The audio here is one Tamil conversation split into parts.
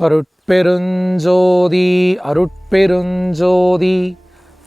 அருட்பெருஞ்சோதி அருட்பெருஞ்சோதி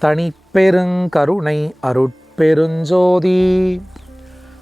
தனிப்பெருங்கருணை அருட்பெருஞ்சோதி.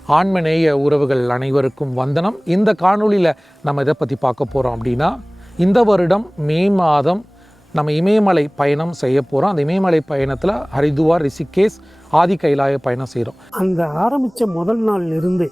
ஆண்மநேய உறவுகள் அனைவருக்கும் வந்தனம். இந்த காணொளியில் நம்ம இதை பற்றி பார்க்க போகிறோம் அப்படின்னா இந்த வருடம் மே மாதம் நம்ம இமயமலை பயணம் செய்ய போகிறோம் அந்த இமயமலை பயணத்தில் ஹரிதுவார் ரிஷிகேஷ் ஆதி கைலாய பயணம் செய்கிறோம் அந்த ஆரம்பித்த முதல் நாள்ல இருந்து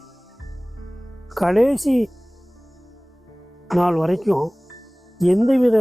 கடைசி நாள் வரைக்கும் எந்தவித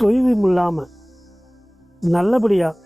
தொய்வும் இல்லாமல் நல்லபடியாக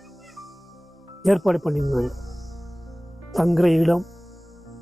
ஏற்பாடு பண்ணியிருந்தாங்க. தங்குற இடம்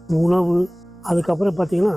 உணவு அதுக்கப்புறம் பார்த்திங்கன்னா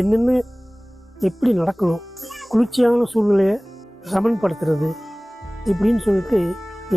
என்னென்ன எப்படி நடக்கணும் குளிர்ச்சியான சூழ்நிலையை சமன்படுத்துறது இப்படின்னு சொல்லிட்டு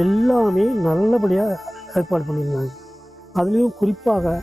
எல்லாமே நல்லபடியாக ஏற்பாடு பண்ணியிருந்தாங்க. அதுலேயும் குறிப்பாக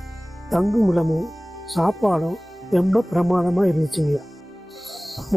தங்கும் இடமும் சாப்பாடும் ரொம்ப பிரமாதமாக இருந்துச்சுங்க.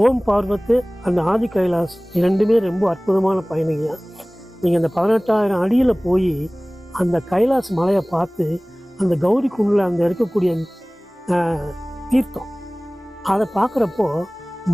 ஓம் பார்வத்து அந்த ஆதி கைலாஸ் இரண்டுமே ரொம்ப அற்புதமான பயணிங்க. நீங்கள் அந்த பதினெட்டாயிரம் அடியில் போய் அந்த கைலாஸ் மலையை பார்த்து அந்த கௌரி குண்டில் அந்த இருக்கக்கூடிய தீர்த்தம். அதை பார்க்குறப்போ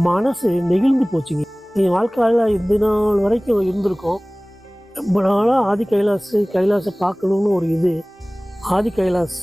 மனசு நெகிழ்ந்து போச்சுங்க. என் வாழ்க்கையில் இந்த நாள் வரைக்கும் இருந்திருக்கோம். ரொம்ப நாளாக ஆதி கைலாஸ் கைலாசை பார்க்கணுன்னு ஒரு இது ஆதி கைலாஸ்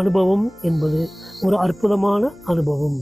அனுபவம் என்பது ஒரு அற்புதமான அனுபவம்.